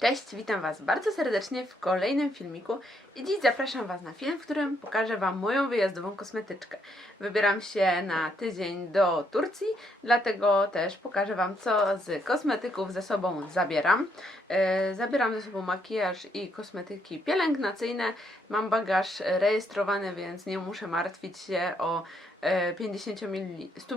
Cześć, witam Was bardzo serdecznie w kolejnym filmiku i dziś zapraszam Was na film, w którym pokażę Wam moją wyjazdową kosmetyczkę. Wybieram się na tydzień do Turcji, dlatego też pokażę Wam co z kosmetyków ze sobą zabieram. E, zabieram ze sobą makijaż i kosmetyki pielęgnacyjne. Mam bagaż rejestrowany, więc nie muszę martwić się o e, 50 ml, 100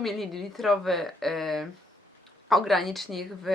ml ogranicznik w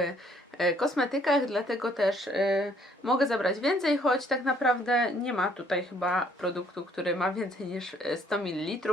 e, kosmetykach, dlatego też e, mogę zabrać więcej, choć tak naprawdę nie ma tutaj chyba produktu, który ma więcej niż e, 100 ml,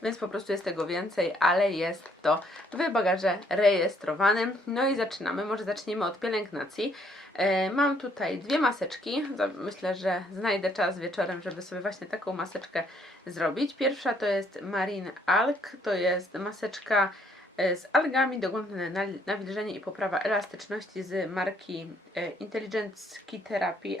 więc po prostu jest tego więcej, ale jest to w bagaże rejestrowanym. No i zaczynamy, może zaczniemy od pielęgnacji. E, Mam tutaj dwie maseczki, myślę, że znajdę czas wieczorem, żeby sobie właśnie taką maseczkę zrobić. Pierwsza to jest Marine Alg, to jest maseczka e, z algami, dogłębne na- nawilżenie i poprawa elastyczności z marki e, Intelligent Skin Therapy,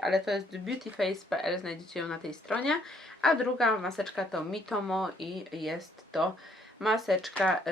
ale to jest beautyface.pl, znajdziecie ją na tej stronie. A druga maseczka to Mitomo i jest to maseczka, e,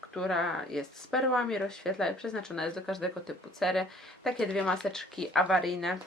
która jest z perłami, rozświetla i przeznaczona jest do każdego typu cery. Takie dwie maseczki awaryjne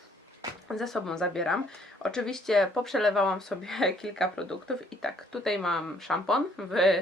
ze sobą zabieram. Oczywiście poprzelewałam sobie kilka produktów i tak, tutaj mam szampon w e,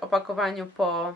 opakowaniu po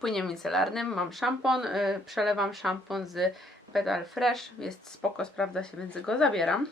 płynie micelarnym. Mam szampon, y, przelewam szampon z Petal Fresh, jest spoko, sprawdza się, więc go zabieram.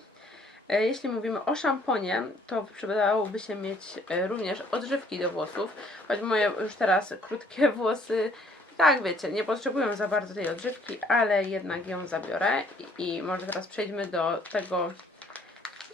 E, Jeśli mówimy o szamponie, to przydałoby się mieć e, również odżywki do włosów, choć moje już teraz krótkie włosy, tak wiecie, nie potrzebują za bardzo tej odżywki, ale jednak ją zabiorę i, może teraz przejdźmy do tego,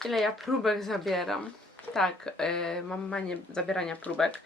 ile ja próbek zabieram. Tak, e, mam manię zabierania próbek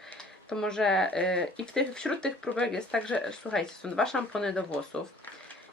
to może y, i w tych, wśród tych próbek jest tak, że słuchajcie, są dwa szampony do włosów.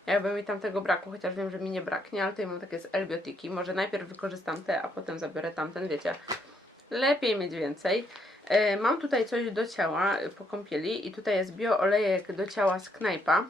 Jakby mi tam tego brakło, chociaż wiem, że mi nie braknie, ale tutaj mam takie z Elbiotiki. Może najpierw wykorzystam te, a potem zabiorę tamten, wiecie. Lepiej mieć więcej. Y, mam tutaj coś do ciała y, po kąpieli i tutaj jest bioolejek do ciała z knajpa.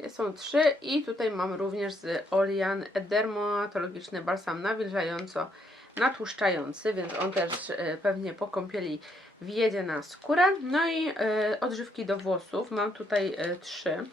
Y, są trzy i tutaj mam również z Olian dermatologiczny balsam nawilżająco natłuszczający, więc on też e, pewnie po kąpieli wjedzie na skórę. No i e, odżywki do włosów. Mam tutaj e, trzy.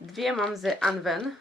Dwie mam z Anwen.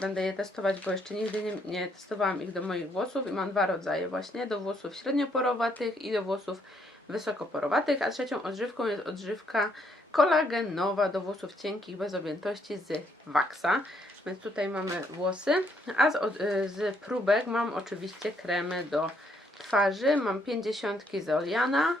Będę je testować, bo jeszcze nigdy nie, nie testowałam ich do moich włosów i mam dwa rodzaje właśnie. Do włosów średnioporowatych i do włosów wysokoporowatych. A trzecią odżywką jest odżywka kolagenowa do włosów cienkich bez objętości z Waxa. Więc tutaj mamy włosy, a z, y, z próbek mam oczywiście kremy do twarzy. Mam 50 z Oliana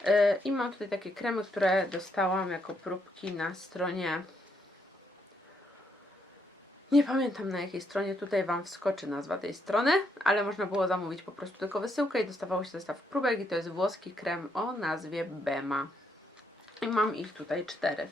y, i mam tutaj takie kremy, które dostałam jako próbki na stronie. Nie pamiętam na jakiej stronie, tutaj Wam wskoczy nazwa tej strony, ale można było zamówić po prostu tylko wysyłkę i dostawało się zestaw próbek i to jest włoski krem o nazwie Bema. I mam ich tutaj cztery.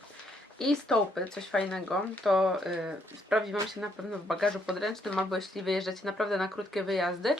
I stopy, coś fajnego, to y, sprawdzi Wam się na pewno w bagażu podręcznym, albo jeśli wyjeżdżacie naprawdę na krótkie wyjazdy,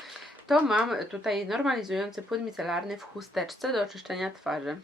to mam tutaj normalizujący płyn micelarny w chusteczce do oczyszczenia twarzy.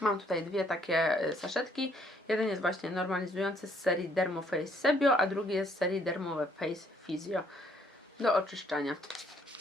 Mam tutaj dwie takie y, saszetki. Jeden jest właśnie normalizujący z serii Dermoface Sebio, a drugi jest z serii Dermoface Physio do oczyszczania.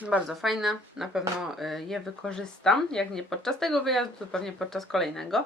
Bardzo fajne, na pewno y, je wykorzystam. Jak nie podczas tego wyjazdu, to pewnie podczas kolejnego.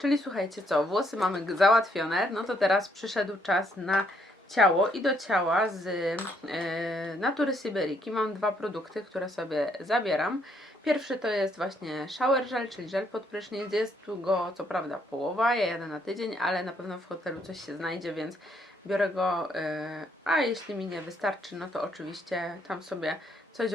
Czyli słuchajcie co, włosy mamy załatwione, no to teraz przyszedł czas na ciało i do ciała z e, Natury Syberiki mam dwa produkty, które sobie zabieram. Pierwszy to jest właśnie shower gel, czyli żel pod prysznic. Jest tu go co prawda połowa, ja jadę na tydzień, ale na pewno w hotelu coś się znajdzie, więc biorę go, e, a jeśli mi nie wystarczy, no to oczywiście tam sobie coś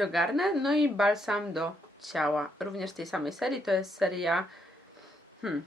ogarnę. No i balsam do ciała, również tej samej serii, to jest seria hmm,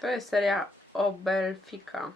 to jest seria Obelfika.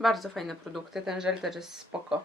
Bardzo fajne produkty. Ten żel też jest spoko.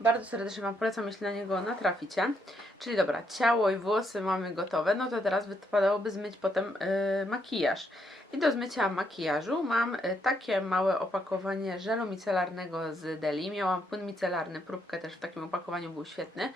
Bardzo serdecznie Wam polecam, jeśli na niego natraficie. Czyli dobra, ciało i włosy mamy gotowe. No to teraz wypadałoby zmyć potem yy, makijaż. I do zmycia makijażu mam yy, takie małe opakowanie żelu micelarnego z Deli. Miałam płyn micelarny, próbkę też w takim opakowaniu był świetny.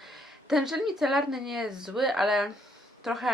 Ten żel micelarny nie jest zły, ale trochę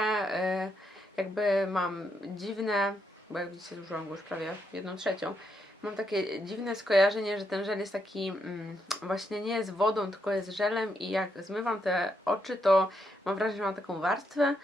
yy, jakby mam dziwne bo jak widzicie zużyłam go już prawie jedną trzecią. Mam takie dziwne skojarzenie, że ten żel jest taki mm, właśnie nie jest wodą, tylko jest żelem i jak zmywam te oczy, to mam wrażenie, że mam taką warstwę.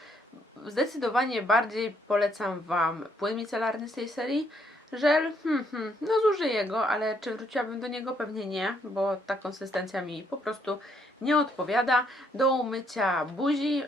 Zdecydowanie bardziej polecam Wam płyn micelarny z tej serii, Żel, hmm, hmm, no zużyję go, ale czy wróciłabym do niego? Pewnie nie, bo ta konsystencja mi po prostu nie odpowiada. Do umycia buzi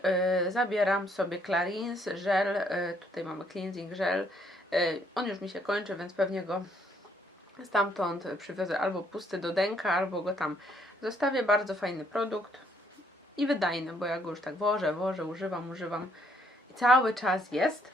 y, zabieram sobie Clarins żel, y, tutaj mamy cleansing żel. Y, on już mi się kończy, więc pewnie go stamtąd przywiozę albo pusty do denka, albo go tam zostawię. Bardzo fajny produkt i wydajny, bo ja go już tak wożę, wożę, używam, używam i cały czas jest.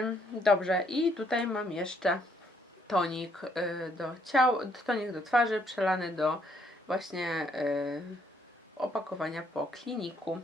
Ym, Dobrze, i tutaj mam jeszcze tonik y, do ciał, tonik do twarzy przelany do właśnie opakowania po kliniku.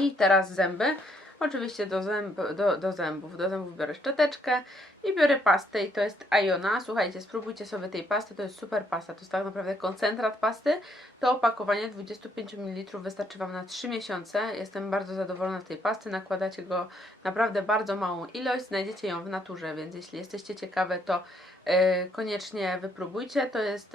I teraz zęby. Oczywiście do, zęb, do, do zębów. Do zębów biorę szczoteczkę i biorę pastę i to jest Iona. Słuchajcie, spróbujcie sobie tej pasty, to jest super pasta. To jest tak naprawdę koncentrat pasty. To opakowanie 25 ml wystarczy Wam na 3 miesiące. Jestem bardzo zadowolona z tej pasty. Nakładacie go naprawdę bardzo małą ilość. Znajdziecie ją w naturze, więc jeśli jesteście ciekawe, to e, koniecznie wypróbujcie. To jest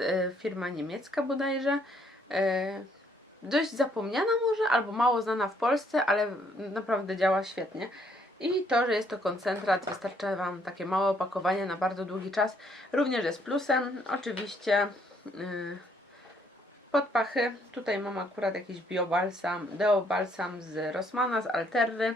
e, firma niemiecka bodajże. E, dość zapomniana może, albo mało znana w Polsce, ale naprawdę działa świetnie. I to, że jest to koncentrat, wystarcza Wam takie małe opakowanie na bardzo długi czas, również jest plusem. Oczywiście yy, podpachy. Tutaj mam akurat jakiś biobalsam, deobalsam z Rossmana, z Alterwy.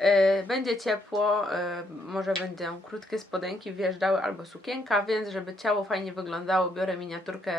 Yy, Będzie ciepło, yy, może będą krótkie spodenki wjeżdżały albo sukienka, więc żeby ciało fajnie wyglądało, biorę miniaturkę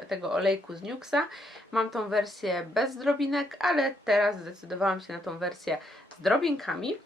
yy, tego olejku z Nuxa. Mam tą wersję bez drobinek, ale teraz zdecydowałam się na tą wersję z drobinkami.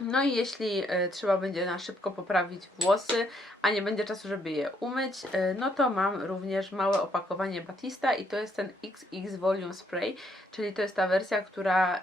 No i jeśli trzeba będzie na szybko poprawić włosy, a nie będzie czasu, żeby je umyć, no to mam również małe opakowanie Batista i to jest ten XX Volume Spray, czyli to jest ta wersja, która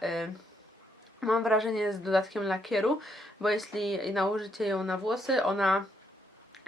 mam wrażenie z dodatkiem lakieru, bo jeśli nałożycie ją na włosy, ona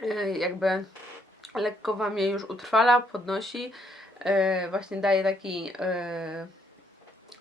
y, jakby lekko Wam je już utrwala, podnosi, y, właśnie daje taki y,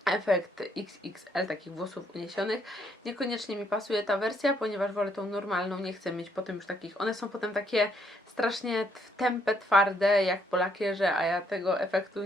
efekt XXL, takich włosów uniesionych. Niekoniecznie mi pasuje ta wersja, ponieważ wolę tą normalną, nie chcę mieć potem już takich, one są potem takie strasznie tępe, twarde, jak po lakierze, a ja tego efektu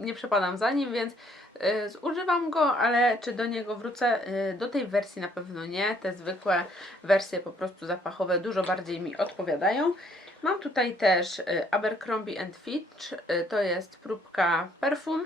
nie przepadam za nim, więc y, zużywam go, ale czy do niego wrócę? Y, do tej wersji na pewno nie. Te zwykłe wersje po prostu zapachowe dużo bardziej mi odpowiadają. Mam tutaj też y, Abercrombie Fitch, y, to jest próbka perfum,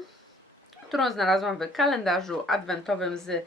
którą znalazłam w kalendarzu adwentowym z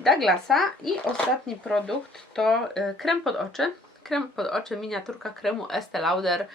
Douglasa i ostatni produkt to y, krem pod oczy. Krem pod oczy, miniaturka kremu Estee Lauder.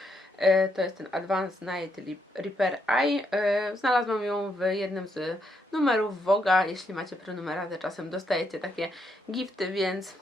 Y, To jest ten Advanced Night Repair Eye. Y, Znalazłam ją w jednym z numerów Voga. Jeśli macie prenumeratę, czasem dostajecie takie gifty, więc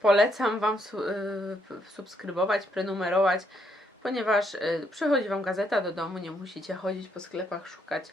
polecam Wam y, subskrybować, prenumerować, ponieważ przychodzi Wam gazeta do domu, nie musicie chodzić po sklepach, szukać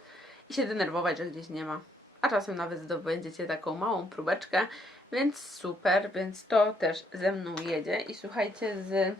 i się denerwować, że gdzieś nie ma. A czasem nawet zdobędziecie taką małą próbeczkę, więc super, więc to też ze mną jedzie. I słuchajcie, z, e,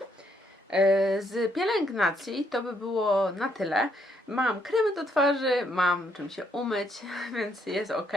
z pielęgnacji to by było na tyle. Mam kremy do twarzy, mam czym się umyć, więc jest ok.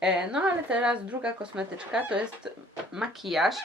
E, No ale teraz druga kosmetyczka to jest makijaż.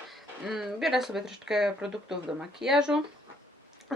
Mm, Biorę sobie troszeczkę produktów do makijażu.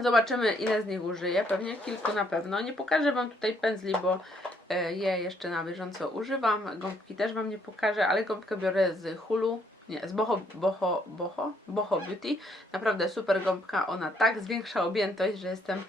Zobaczymy ile z nich użyję, pewnie kilku na pewno. Nie pokażę Wam tutaj pędzli, bo e, je jeszcze na bieżąco używam. Gąbki też Wam nie pokażę, ale gąbkę biorę z Hulu. Nie, z Boho, Boho, Boho, Boho Beauty. Naprawdę super gąbka. Ona tak zwiększa objętość, że jestem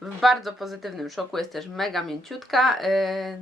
w bardzo pozytywnym szoku. Jest też mega mięciutka. E,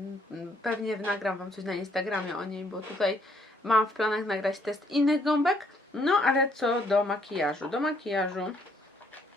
Pewnie nagram Wam coś na Instagramie o niej, bo tutaj mam w planach nagrać test innych gąbek. No ale co do makijażu. Do makijażu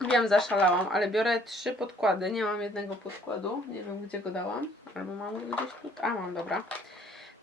Wiem, zaszalałam, ale biorę trzy podkłady. Nie mam jednego podkładu. Nie wiem, gdzie go dałam. Albo mam go gdzieś tu. A, mam, dobra.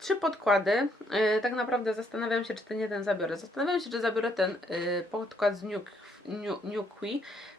Trzy podkłady. Yy, tak naprawdę zastanawiam się, czy ten jeden zabiorę. Zastanawiam się, czy zabiorę ten yy, podkład z Nuke.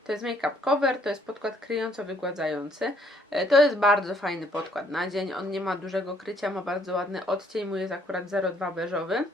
To jest make-up cover, to jest podkład kryjąco-wygładzający. Yy, to jest bardzo fajny podkład na dzień. On nie ma dużego krycia, ma bardzo ładny odcień. Mój jest akurat 02 beżowy.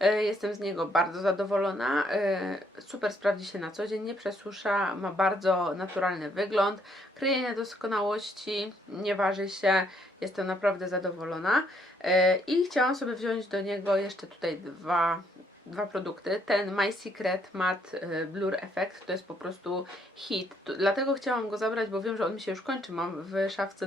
E, Jestem z niego bardzo zadowolona. E, Super sprawdzi się na co dzień, nie przesusza, ma bardzo naturalny wygląd, kryje niedoskonałości, nie waży się. Jestem naprawdę zadowolona. E, I chciałam sobie wziąć do niego jeszcze tutaj dwa, dwa produkty. Ten My Secret Matte e, Blur Effect to jest po prostu hit. Dlatego chciałam go zabrać, bo wiem, że on mi się już kończy. Mam w szafce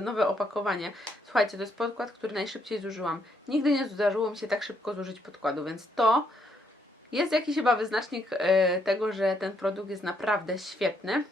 nowe opakowanie. Słuchajcie, to jest podkład, który najszybciej zużyłam. Nigdy nie zdarzyło mi się tak szybko zużyć podkładu, więc to Jest jakiś chyba wyznacznik e, tego, że ten produkt jest naprawdę świetny.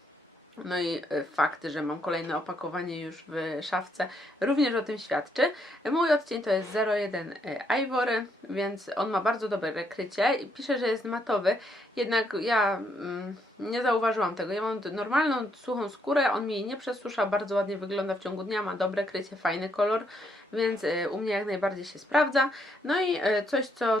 No i e, fakt, że mam kolejne opakowanie już w szafce, również o tym świadczy. Mój odcień to jest 01 e, Ivory, więc on ma bardzo dobre krycie pisze, że jest matowy, jednak ja mm, nie zauważyłam tego. Ja mam normalną, suchą skórę, on mi jej nie przesusza, bardzo ładnie wygląda w ciągu dnia, ma dobre krycie, fajny kolor, więc e, u mnie jak najbardziej się sprawdza. No i e, coś, co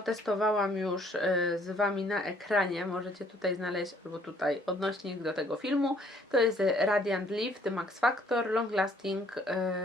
testowałam już e, z Wami na ekranie, możecie tutaj znaleźć, albo tutaj odnośnik do tego filmu, to jest Radiant Lift Max Factor Long Lasting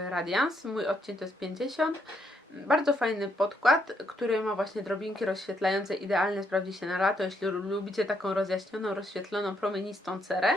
Radiance. Mój odcień to jest 50. Bardzo fajny podkład, który ma właśnie drobinki rozświetlające, idealnie sprawdzi się na lato. Jeśli lu- lubicie taką rozjaśnioną, rozświetloną, promienistą cerę,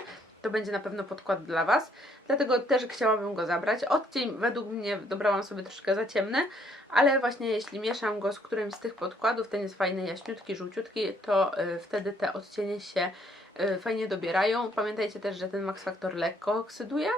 to będzie na pewno podkład dla Was. Dlatego też chciałabym go zabrać. Odcień według mnie dobrałam sobie troszkę za ciemny, ale właśnie jeśli mieszam go z którymś z tych podkładów, ten jest fajny, jaśniutki, żółciutki, to y, wtedy te odcienie się y, fajnie dobierają. Pamiętajcie też, że ten Max Factor lekko oksyduje,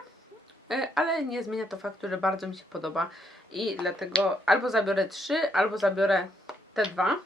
ale nie zmienia to faktu, że bardzo mi się podoba i dlatego albo zabiorę trzy, albo zabiorę te dwa.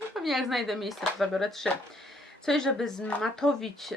No pewnie jak znajdę miejsce, to zabiorę trzy. Coś, żeby zmatowić y,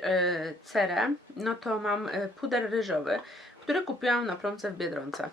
cerę, no to mam y, puder ryżowy, który kupiłam na promce w Biedronce.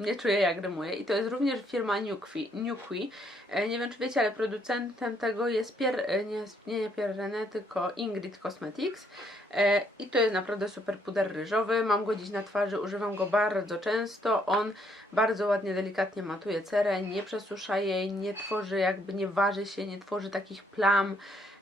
Nie czuję jak rymuję. I to jest również firma. Newqui. E, Nie wiem czy wiecie, ale producentem tego jest e, nie, nie, nie René, tylko Ingrid Cosmetics. E, I to jest naprawdę super puder ryżowy. Mam go dziś na twarzy, używam go bardzo często. On bardzo ładnie, delikatnie matuje cerę, nie przesusza jej, nie tworzy jakby, nie waży się, nie tworzy takich plam.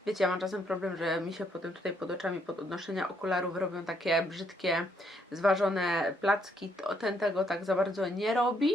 Wiecie, ja mam czasem problem, że mi się potem tutaj pod oczami, pod odnoszenia okularów robią takie brzydkie, zważone placki. Ten tego tak za bardzo nie robi.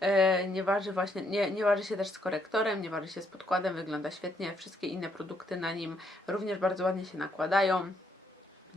E, nie waży właśnie, nie, nie waży się też z korektorem, nie waży się z podkładem, wygląda świetnie. Wszystkie inne produkty na nim również bardzo ładnie się nakładają.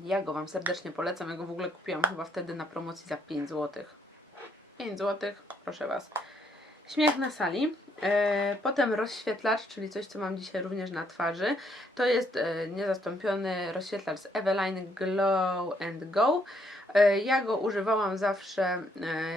Ja go Wam serdecznie polecam. Ja go w ogóle kupiłam chyba wtedy na promocji za 5 zł. 5 zł, proszę Was. Śmiech na sali. E, potem rozświetlacz, czyli coś, co mam dzisiaj również na twarzy. To jest e, niezastąpiony rozświetlacz z Eveline Glow and Go. E, ja go używałam zawsze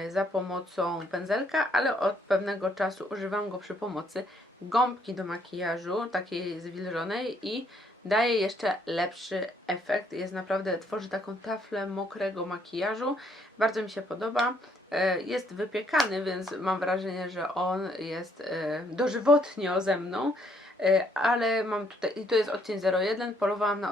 za pomocą pędzelka, ale od pewnego czasu używam go przy pomocy gąbki do makijażu, takiej zwilżonej i daje jeszcze lepszy efekt. Jest naprawdę, tworzy taką taflę mokrego makijażu. Bardzo mi się podoba. E, Jest wypiekany, więc mam wrażenie, że on jest e, dożywotnio ze mną. E, Ale mam tutaj, i to jest odcień 01, polowałam na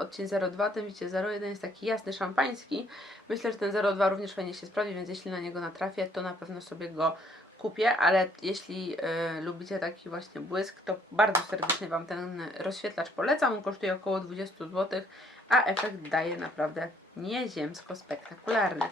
odcień 02, ten widzicie 01 jest taki jasny szampański. Myślę, że ten 02 również fajnie się sprawdzi, więc jeśli na niego natrafię, to na pewno sobie go kupię, ale jeśli e, lubicie taki właśnie błysk, to bardzo serdecznie Wam ten rozświetlacz polecam. On kosztuje około 20 zł, a efekt daje naprawdę nieziemsko spektakularny.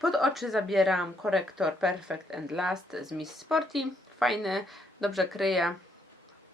Pod oczy zabieram korektor Perfect and Last z Miss Sporty. Fajny, dobrze kryje.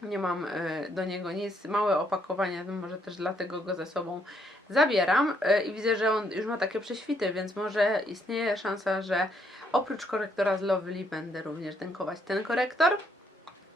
Nie mam e, do niego nic, małe opakowanie, może też dlatego go ze sobą zabieram e, i widzę, że on już ma takie prześwity, więc może istnieje szansa, że oprócz korektora z Lovely będę również dękować ten korektor.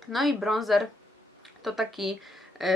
No i bronzer to taki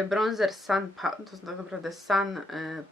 bronzer Sun, to tak naprawdę Sun e,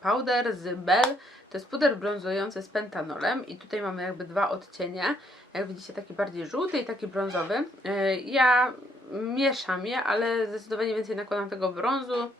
Powder z Bell. To jest puder brązujący z pentanolem i tutaj mamy jakby dwa odcienie. Jak widzicie taki bardziej żółty i taki brązowy. E, Ja mieszam je, ale zdecydowanie więcej nakładam tego brązu.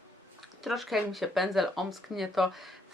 Troszkę jak mi się pędzel omsknie, to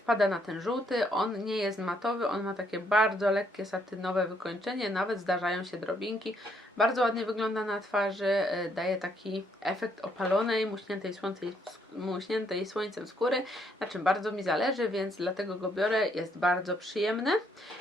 wpada na ten żółty. On nie jest matowy, on ma takie bardzo lekkie satynowe wykończenie, nawet zdarzają się drobinki. Bardzo ładnie wygląda na twarzy, e, daje taki efekt opalonej, muśniętej, słońcej, muśniętej słońcem skóry, na czym bardzo mi zależy, więc dlatego go biorę. Jest bardzo przyjemny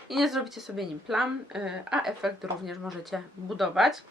i nie zrobicie sobie nim plam, e, a efekt również możecie budować.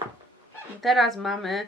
Teraz mamy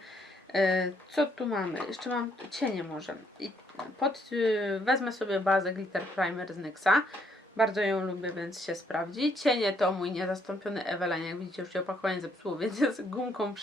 E, Co tu mamy? Jeszcze mam cienie może. I pod, y, wezmę sobie bazę Glitter Primer z NYXa. Bardzo ją lubię, więc się sprawdzi. Cienie to mój niezastąpiony Eveline. Jak widzicie, już się opakowanie zepsuło, więc jest gumką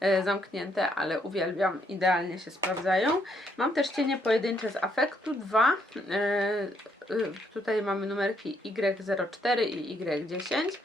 e, zamknięte, ale uwielbiam. Idealnie się sprawdzają. Mam też cienie pojedyncze z Affectu. Dwa. E, y, tutaj mamy numerki Y04 i Y10.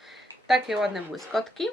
Takie ładne błyskotki.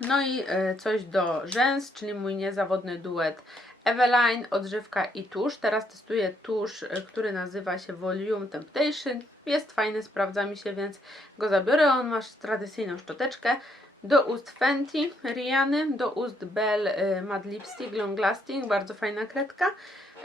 No i e, coś do rzęs, czyli mój niezawodny duet Eveline, odżywka i tusz. Teraz testuję tusz, e, który nazywa się Volume Temptation. Jest fajny, sprawdza mi się, więc go zabiorę. On ma tradycyjną szczoteczkę. Do ust Fenty Riany, do ust Belle y, Matte Lipstick Long Lasting, bardzo fajna kredka.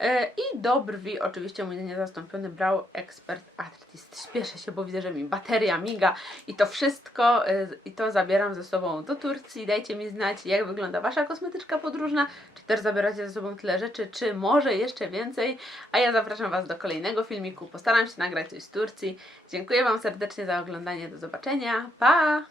E, I do brwi oczywiście mój niezastąpiony Brow Expert Artist. Śpieszę się, bo widzę, że mi bateria miga i to wszystko e, i to zabieram ze sobą do Turcji. Dajcie mi znać, jak wygląda Wasza kosmetyczka podróżna, czy też zabieracie ze sobą tyle rzeczy, czy może jeszcze więcej. A ja zapraszam Was do kolejnego filmiku. Postaram się nagrać coś z Turcji. Dziękuję Wam serdecznie za oglądanie. Do zobaczenia. Pa!